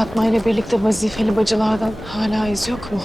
Fatma ile birlikte vazifeli bacılardan hala iz yok mu?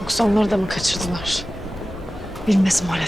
Yoksa onları da mı kaçırdılar? Bilmesin öyle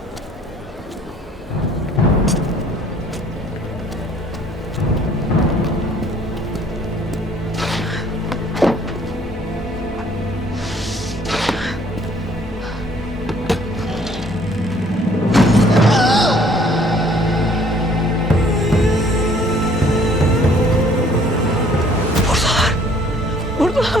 Fira.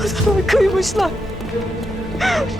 Oradalar kıymışlar.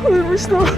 Kıymışlar.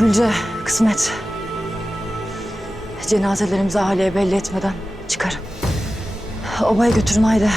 Gülce, kısmet. Cenazelerimizi aileye belli etmeden çıkarın. Obaya götürün haydi.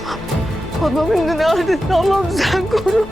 Fatma. Fatma beni ne halinde Allah'ım sen koru.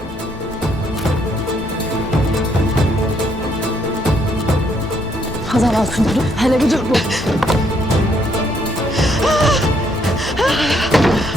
Hazal Altun dur. Hele bir dur bu.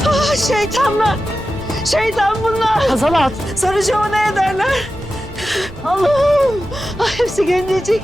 Ah şeytanlar. Şeytan bunlar. Hazal Altun. Sarıcama ne ederler? Allah'ım. Ah hepsi gelecek.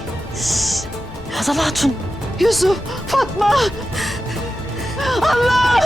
Hazal Hatun. Yusuf, Fatma.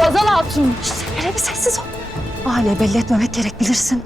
Hazal Hatun. Hele bir sessiz ol. Aileye belli etmemek gerek bilirsin.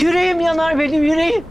Yüreğim yanar benim yüreğim.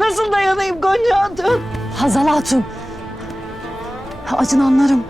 Nasıl dayanayım Gonca Hatun? Hazal Hatun. Acını anlarım.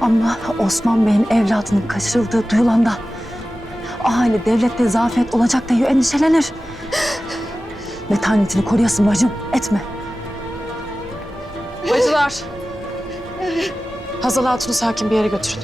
Ama Osman Bey'in evladının kaçırıldığı duyulanda aile devlette zafiyet olacak diye endişelenir. Metanetini koruyasın bacım. Etme. Bacılar. Hazal Hatun'u sakin bir yere götürün.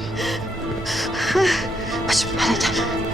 Bacım hele gel.